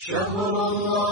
شهر الله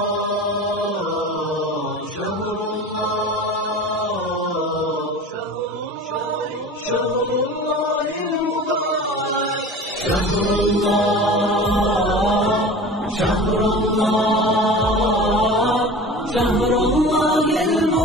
شهر الله شهر شهر الله المبارك شهر الله شهر الله شهر الله المبارك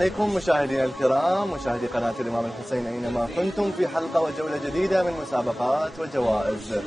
عليكم مشاهدينا الكرام مشاهدي قناة الإمام الحسين أينما كنتم في حلقة وجولة جديدة من مسابقات وجوائز.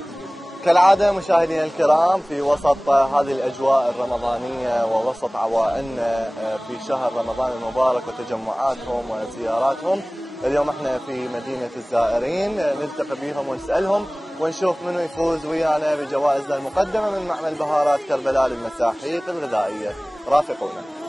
كالعادة مشاهدينا الكرام في وسط هذه الأجواء الرمضانية ووسط عوائلنا في شهر رمضان المبارك وتجمعاتهم وزياراتهم اليوم إحنا في مدينة الزائرين نلتقي بهم ونسألهم ونشوف منو يفوز ويانا بجوائزنا المقدمة من معمل بهارات كربلاء للمساحيق الغذائية. رافقونا.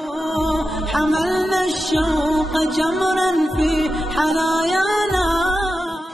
حملنا الشوق جمرا في حنايانا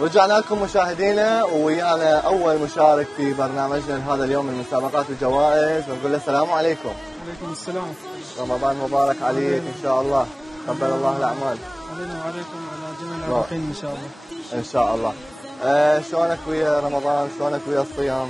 رجعنا لكم مشاهدينا ويانا أول مشارك في برنامجنا لهذا اليوم من مسابقات الجوائز. ونقول له السلام عليكم. عليكم السلام. رمضان مبارك عليك إن شاء الله. قبل الله الأعمال. علينا وعليكم وعلى جميع الله. العابقين إن شاء الله. إن شاء الله. آه شلونك ويا رمضان؟ شلونك ويا الصيام؟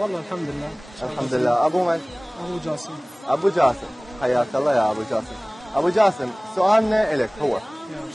والله الحمد لله. الحمد لله. أبو من؟ أبو جاسم. أبو جاسم. حياك الله يا أبو جاسم. أبو جاسم سؤالنا لك هو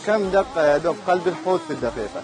كم دقه يدق قلب الحوت في الدقيقة؟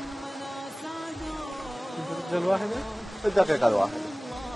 الدرجة الواحدة؟ في الدقيقة الواحدة.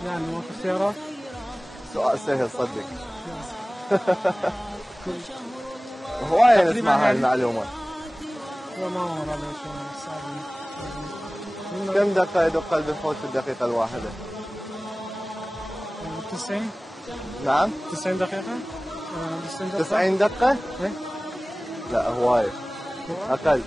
يعني ما في اختيارات سؤال سهل صدق. هواية نسمع هاي يعني. المعلومة. ما كم دقة يدق قلب الحوت في الدقيقة الواحدة؟ 90 نعم. 90 دقيقة؟ آه، 90 دقيقة؟ 90 دقة؟ إيه؟ لا هواية. هو أقل.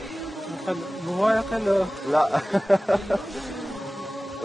أقل. هو أقل؟ لا.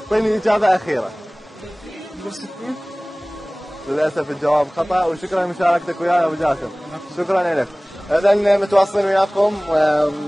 اعطيني إجابة أخيرة. نقول 60 للأسف الجواب خطأ وشكرا لمشاركتك وياي يا أبو جاسم. شكرا لك. إذا متواصلين وياكم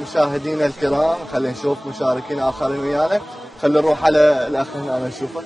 مشاهدينا الكرام. خلينا نشوف مشاركين آخرين ويانا. خلينا نروح على الأخ هنا نشوفه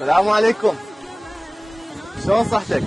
السلام عليكم شلون صحتك؟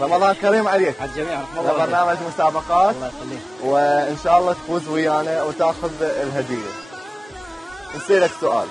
رمضان كريم عليك على الجميع رحمة الله برنامج مسابقات الله يخليك وإن شاء الله تفوز ويانا وتاخذ الهدية. نسألك سؤال.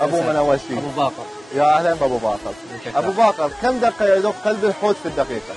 أبو من أول شيء؟ أبو باقر يا أهلا بابو باقر. أبو باقر كم دقه يدق قلب الحوت في الدقيقة؟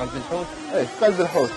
قلب الحوت اي قلب الحوت.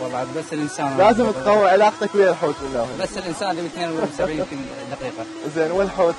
والله بس الإنسان لازم تقوي علاقتك ويا الحوت بالله. بس الإنسان له 72 يمكن دقيقة زين والحوت؟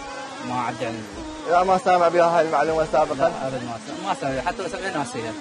ما عدى عن يا ما سامع بها هاي المعلومة لا سابقا؟ ابد ما سمع ما سمع حتى لو سمعنا ناسيها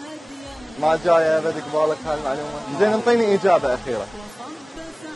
ما جاية بدك بالك هاي المعلومة؟ زين انطيني إجابة أخيرة.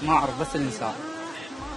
ما أعرف بس الإنسان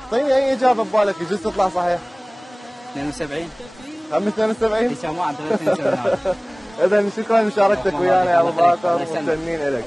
اعطيني أي إجابة ببالك يجوز تطلع صحيح. 72 هم 72 ليش ما عاد 72 اذا شكرا لمشاركتك ويانا يا أبو باكر. ممتنين لك.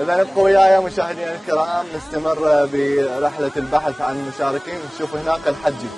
اذا ابقوا وياي مشاهدينا الكرام نستمر برحلة البحث عن المشاركين نشوف هناك الحجي.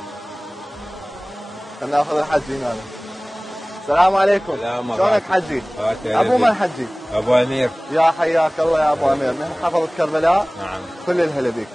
خلينا ناخذ الحجي هنا. السلام عليكم. السلام شلونك. حجي؟ أبو. من حجي؟ أبو أمير يا حياك الله يا أبو أمير من محافظه كربلاء نعم كل الهلا بك.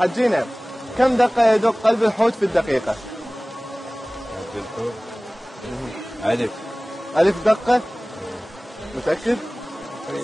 حجينا كم دقه يدق قلب الحوت في الدقيقة؟ عبد الحور ألف ألف دقة؟ متأكد؟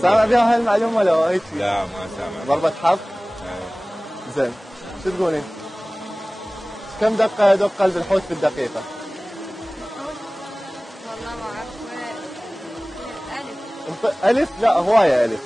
سامع بها هاي المعلومه ولا هيك؟ لا ما سامع ضربة حظ؟ آه. زين شو تقولين؟ كم دقة يدق قلب الحوت في الدقيقة؟ ألف؟ لا هواية ألف.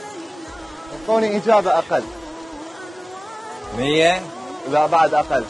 اعطوني إجابة أقل. مية. لا بعد أقل.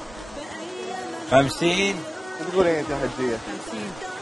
خمسين. شو تقولين أنت حجية؟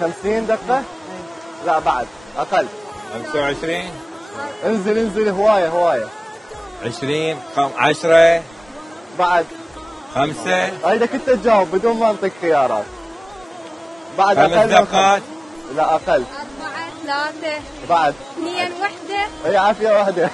50 50 دقة؟ لا بعد. أقل. خمسة وعشرين. انزل انزل هواية هواية. عشرين. خم... عشرة. بعد. خمسة. هيدا كنت تجاوب بدون ما أنطيك خيارات. بعد خمس أقل دقات. لا أقل. ثلاثة. بعد. اثنين وحدة هي عافية واحدة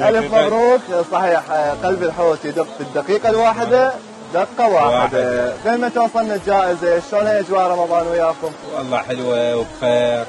ألف مبروك. صحيح قلب الحوت يدق في الدقيقة الواحدة. دقة واحدة. فين ما توصلنا الجائزة؟ شلون هي أجواء رمضان وياكم؟ والله حلوة وبخير.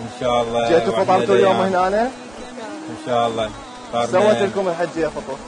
إن شاء الله جيتوا فطرتوا اليوم. هنا؟ إن شاء الله. سوت لكم الحجية فطور.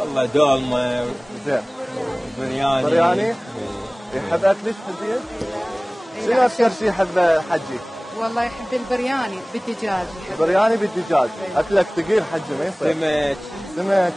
والله دولمة زين. وبرياني. برياني؟ إيه. يحب أكلك حجية؟ شنو أكثر شيء يحب حجي؟ والله يحب البرياني بالدجاج. يحب برياني بالدجاج أكلك ثقيل حجي ما يصير. سمك. سمك.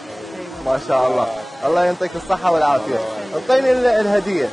ما شاء الله. الله يعطيك الصحة والعافية. أعطيني ال- الهدية.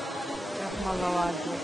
رحم الله والدي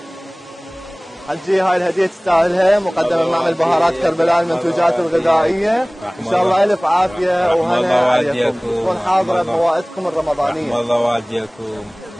حجي هاي الهدية تستاهلها مقدمة من معمل بهارات كربلاء المنتوجات الغذائية. إن شاء الله ألف عافية رحم وهنا عليكم. تكون رحم الله. بفوائدكم رحم الرمضانية الله والديكم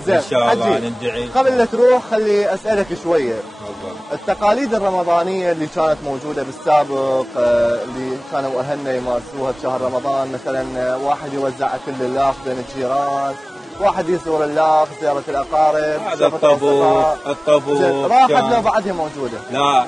زين ان شاء الله حجي قبل لا تروح خلي أسألك شوية. تفضل. التقاليد الرمضانية اللي كانت موجودة بالسابق آه، اللي كانوا أهلنا يمارسوها بشهر رمضان مثلا آه، واحد يوزع أكل لله بين الجيران. واحد يزور الله في زيارة الأقارب. هذا الطابور الطابور. راحت لو بعدها موجودة. لا.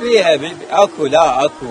فيها أكو لا أكو.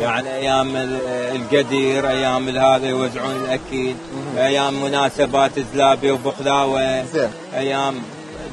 يعني أيام ال- القدير أيام هذا يوزعون الاكل أيام مناسبات زلابي وبقلاوه زين. أيام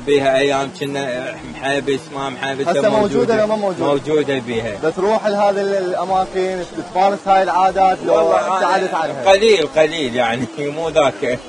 بيها أيام كنا محابس ما محابس هسه موجودة. لو ما موجودة؟ موجودة بيها. بتروح لهذه الأماكن تتمارس هاي العادات لو والله ابتعدت عنها قليل قليل يعني مو ذاك.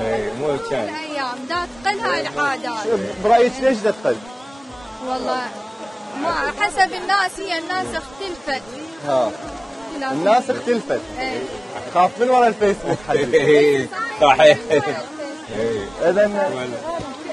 إيه، مو كان. الأيام دا تقل هاي العادات. برأيك ليش لا تقل؟ والله ما حسب الناس هي الناس اختلفت. ها. الناس اختلفت. إيه. خاف من ورا الفيسبوك حبيبي إيه، صحيح. إيه. إذا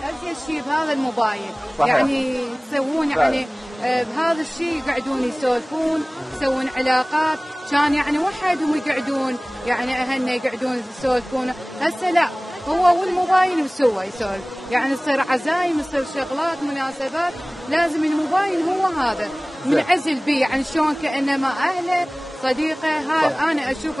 ازين شيء بهذا الموبايل. صحيح. يعني تسوون يعني آه، بهذا الشيء يقعدون يسولفون يسوون علاقات. كان يعني وحدهم يقعدون يعني أهلنا يقعدون يسولفون. هسه لا. هو والموبايل وسوى يسولف يعني يصير عزايم يصير شغلات مناسبات. لازم الموبايل هو هذا. منعزل بيه يعني شلون كأنما أهله صديقه هذا أنا أشوف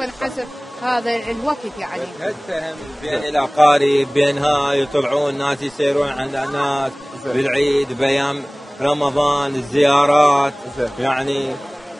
انحسب هذا الوقت يعني. هسه هم بين الاقارب بين هاي يطلعون ناس يسيرون عند الناس بالعيد بأيام رمضان الزيارات. يعني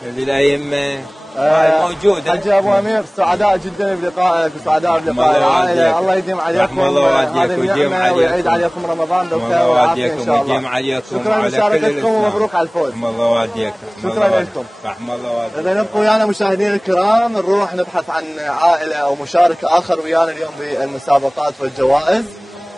للأئمة. آه، هاي موجوده حجي أبو أمير سعداء جدا بلقائك وسعداء بلقاء الله العائله. الله يديم عليكم. الله هذه ويديم النعمه ويعيد عليكم. عليكم رمضان بالخير الله شاء ويديم الله عليكم شكرا لمشاركتكم. ومبروك على الفوز. رحم الله والديك رحم شكراً الله لكم. رحم الله والديك اذا نبقوا ويانا مشاهدينا الكرام. نروح نبحث عن عائلة أو مشارك آخر ويانا اليوم بالمسابقات والجوائز.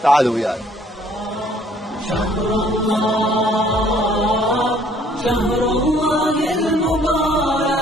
تعالوا ويانا. شهر الله المبارك.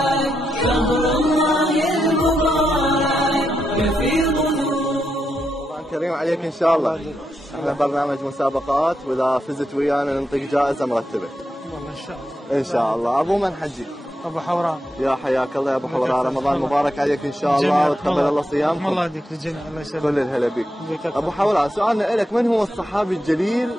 شهر الله المبارك يفيض رمضان كريم عليك إن شاء الله. إحنا برنامج مسابقات وإذا فزت ويانا نعطيك جائزة مرتبة. والله إن شاء الله. ان شاء الله أبو من حجي أبو حوران يا حياك الله يا أبو حوراء. رمضان مبارك عليك إن شاء. الله وتقبل الله الله صيامكم. يهديك للجميع الله يسلمك. كل الهلا بك. يديك. أبو حوراء سؤالنا لك من هو الصحابي الجليل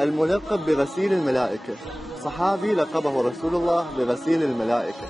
الملقب بغسيل الملائكة؟ صحابي لقبه رسول الله بغسيل الملائكة.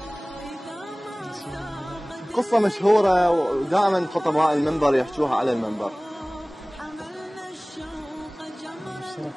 قصة مشهورة ودائما خطباء المنبر يحكوها على المنبر.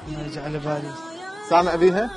ما يجي على بالي سامع بيها؟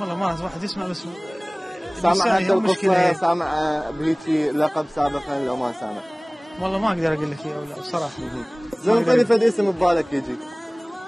والله ما واحد يسمع بس سامع هذه القصة سامع بهيجي لقب سابقا لو ما سامع. والله ما أقدر أقول لك إياه ولا بصراحة. زين انطيني فد اسم ببالك يجي.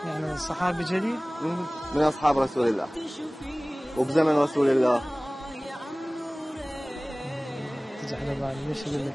يعني صحابي جليل من أصحاب رسول الله. وبزمن رسول الله. على بالي ليش أقول لك.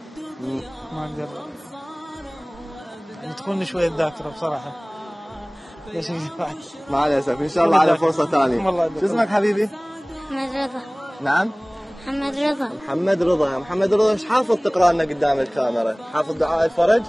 ما أقدر. يعني تخوني شوية الذاكرة بصراحة. ليش أقدر مع الاسف إن شاء الله على فرصة ثانية. والله يديك شو اسمك حبيبي؟ محمد رضا. نعم؟ محمد رضا. محمد رضا. محمد رضا إيش حافظ تقرا لنا قدام الكاميرا؟ حافظ دعاء الفرج؟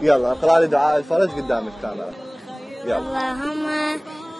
يلا اقرأ لي دعاء الفرج قدام الكاميرا. يلا. اللهم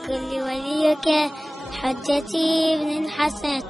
كل وليك حجتي ابن الحسن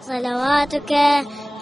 صلواتك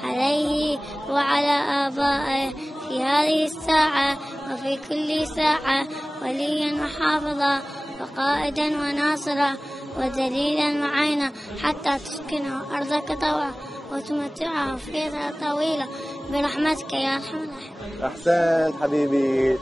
عليه وعلى آبائه في هذه الساعة وفي كل ساعة وليا وحافظا وقائدا وناصرا ودليلا وعينا حتى تسكنه أرضك طوعا وتمتعه فيها طويلة برحمتك يا أرحم الراحمين أحسنت حبيبي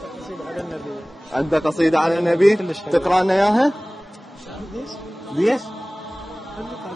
عندك قصيدة على النبي. تقرأ لنا إياها؟ ليش؟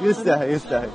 يستاهل يستاهل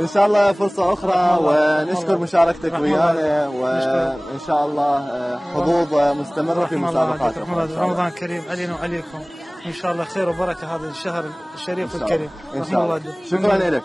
إن شاء الله فرصة أخرى ونشكر مشاركتك. ويانا وإن شاء الله آه، حظوظ مستمرة في مسابقات. رمضان كريم علينا وعليكم إن شاء الله خير وبركة هذا الشهر الشريف. الكريم رحم شاء الله. شكراً لك. الله.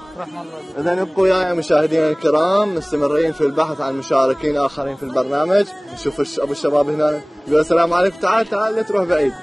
إذا ابقوا وياي مشاهدينا الكرام مستمرين في البحث عن مشاركين آخرين في البرنامج نشوف أبو الشباب هنا يقول السلام عليكم تعال تعال لا تروح بعيد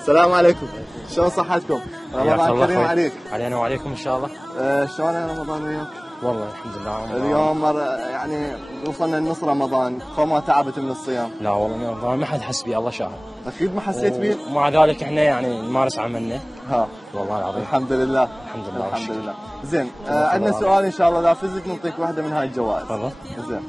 السلام عليكم. شلون صحتكم؟ رمضان كريم عليك. علينا وعليكم إن شاء الله. آه، شلون رمضان وياك؟ والله الحمد لله رمضان. اليوم مر يعني وصلنا لنص رمضان. فما تعبت من الصيام. لا والله من رمضان ما حد حس بي الله شاهد أكيد ما حسيت بيه؟ ومع ذلك إحنا يعني نمارس عملنا. ها. والله العظيم. الحمد لله. الحمد لله الحمد. لله. زين آه عندنا سؤال إن شاء الله. إذا فزت نعطيك واحدة من هاي الجوائز. تفضل. زين.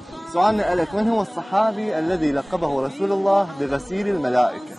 سؤالنا لك من هو الصحابي الذي لقبه رسول الله بغسيل الملائكة؟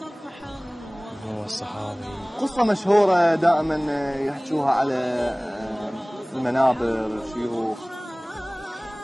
هو الصحابي قصة مشهورة دائما يحكوها على آه، المنابر شيوخ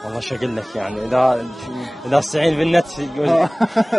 والله شو أقول لك يعني إذا إذا استعين بالنت يقول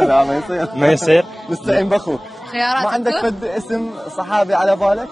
لا ما يصير. ما يصير. نستعين باخوك خيارات ما عندك؟ فد اسم صحابي على بالك؟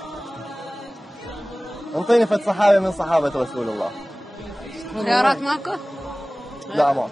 انطيني فد صحابي من صحابة رسول الله. خيارات ماكو؟ لا ما.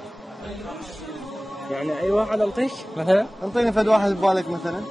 يعني أي واحد أعطيك مثلا؟ انطيني فد واحد ببالك مثلا.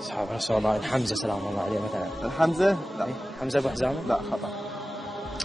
اصحاب رسول الله. حمزة سلام الله عليه مثلا. الحمزة لا. حمزة أبو حزامه لا خطأ.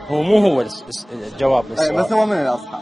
هو مو هو الجواب أي للسؤال. بس هو من الأصحاب.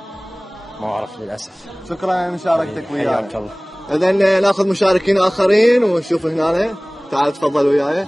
ما اعرف للأسف. شكرا لمشاركتك وياي. حياك الله. اذا نأخذ مشاركين آخرين ونشوف هنا تعال تفضل وياي.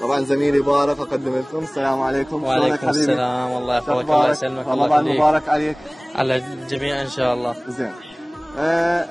طبعا زميلي بارك اقدم لكم. السلام عليكم. وعليكم؟ السلام. والله شو يحفظك الله؟ يسلمك. الله رمضان مبارك عليك. على الجميع إن شاء الله. زين.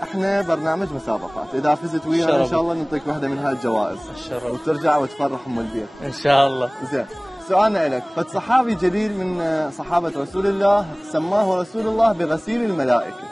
إحنا برنامج مسابقات. إذا فزت ويانا إن. شاء الله. نعطيك واحدة من هاي الجوائز الشرف وترجع وتفرح أم البيت. إن شاء الله. زين. سؤالنا لك صحابي جليل من آه، صحابة رسول الله سماه رسول الله بغسيل الملائكة.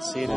تصير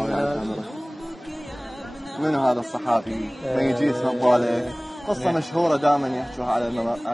من هذا الصحابي؟ ما يجي اسمه ببالك؟ قصة مشهورة دائما يحكوها على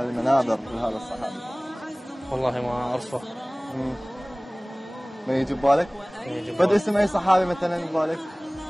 المنابر لهذا الصحابي. والله ما أعرفه. ما يجي ببالك؟ فد اسم أي صحابي مثلا ببالك؟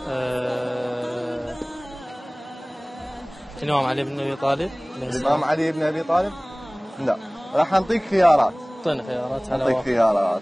آه، الإمام علي بن أبي طالب؟ الإمام علي بن أبي طالب؟ لا. راح نعطيك خيارات. اعطينا خيارات نعطيك. خيارات.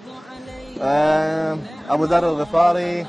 آم، أبو ذر الغفاري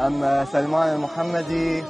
أم سلمان المحمدي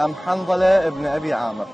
أم حنظلة ابن أبي عامر.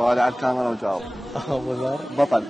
على الكاميرا وجاوب. أبو ذر. بطل.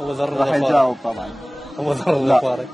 أبو ذر راح يجاوب طبعا. ابو ذر لا. الغفاري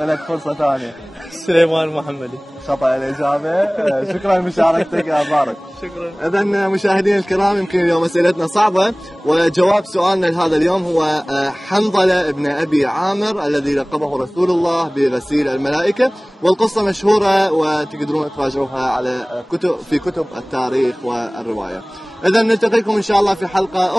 لك فرصة ثانية. سليمان المحمدي خطأ الإجابة. آه، شكرا لمشاركتك يا بارك شكرا. إذا مشاهدينا الكرام يمكن اليوم أسئلتنا صعبة. وجواب سؤالنا لهذا اليوم هو آه، حنظلة ابن أبي عامر الذي لقبه رسول الله بغسيل الملائكة. والقصة مشهورة وتقدرون تراجعوها على آه، كتب في كتب التاريخ والرواية. إذا نلتقيكم إن شاء الله في حلقة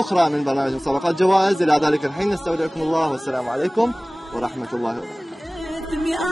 أخرى من برنامج مسابقات جوائز. إلى ذلك الحين نستودعكم الله والسلام عليكم. ورحمة الله. وبركاته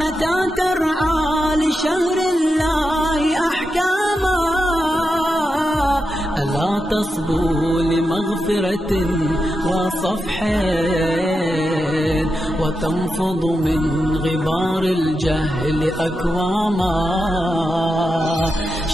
متى ترعى لشهر الله أحكاما؟ ألا تصبو لمغفرة وصفح وتنفض من غبار الجهل أكواما؟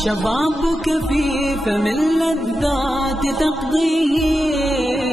شبابك في فم اللذات تقضيه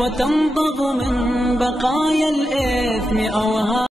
وتنضغ من بقايا الإثم أوهام